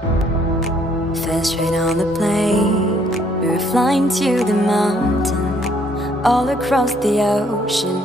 First train on the plane, we were flying to the mountain, all across the ocean,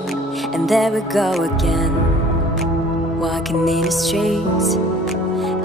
and there we go again. Walking in the streets,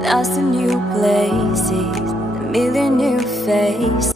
lost in new places, a million new faces.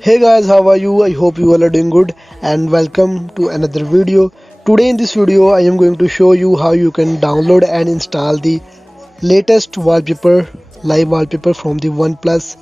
hey guys how are you? I hope you all are doing good. And welcome to another video. Today in this video i am going to show you how you can download and install the latest wallpaper live wallpaper from the oneplus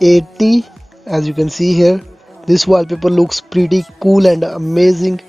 8t as you can see here. This wallpaper looks pretty cool and amazing.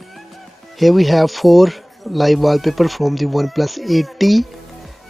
Here we have four live wallpaper from the oneplus 8t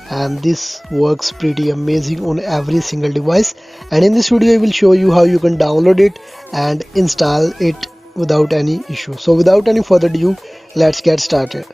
and this works pretty amazing on every single device. And in this video I will show you how you can download it and install it without any issue. So without any further ado let's get started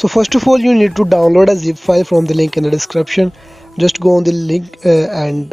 so first of all you need to download a zip file from the link in the description. Just go on the link uh, and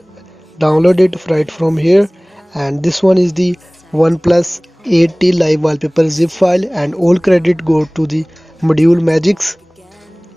download it right from here. And this one is the OnePlus 8T live wallpaper zip file and all credit go to the module magics.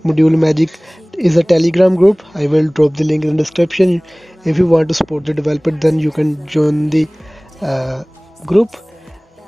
Module magic is a telegram group. I will drop the link in the description. If you want to support the developer then you can join the uh, group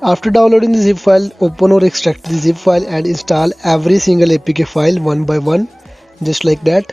after downloading the zip file open or extract the zip file and install every single apk file one by one just like that.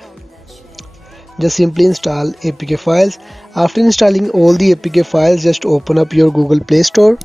Just simply install apk files. After installing all the apk files just open up your google play store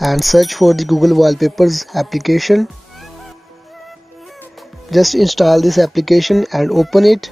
and search for the google wallpapers application. Just install this application and open it.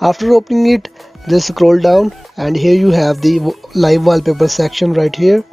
After opening it just scroll down and here you have the live wallpaper section right here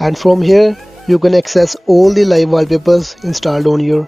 and from here you can access all the live wallpapers installed on your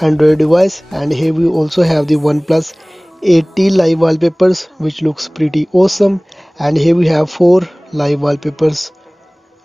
android device. And here we also have the oneplus 8T live wallpapers which looks pretty awesome. And here we have four live wallpapers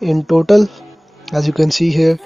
in total. As you can see here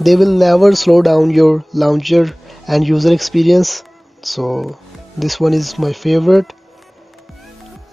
they will never slow down your launcher and user experience. So this one is my favorite.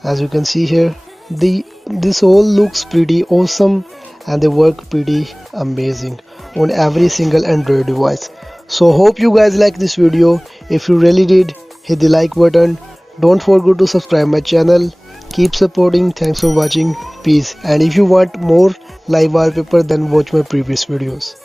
As you can see here the this all looks pretty awesome and they work pretty amazing on every single android device. So hope you guys like this video. If you really did hit the like button. Don't forget to subscribe my channel. Keep supporting. Thanks for watching. Peace. And if you want more live wallpaper then watch my previous videos.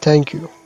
Thank you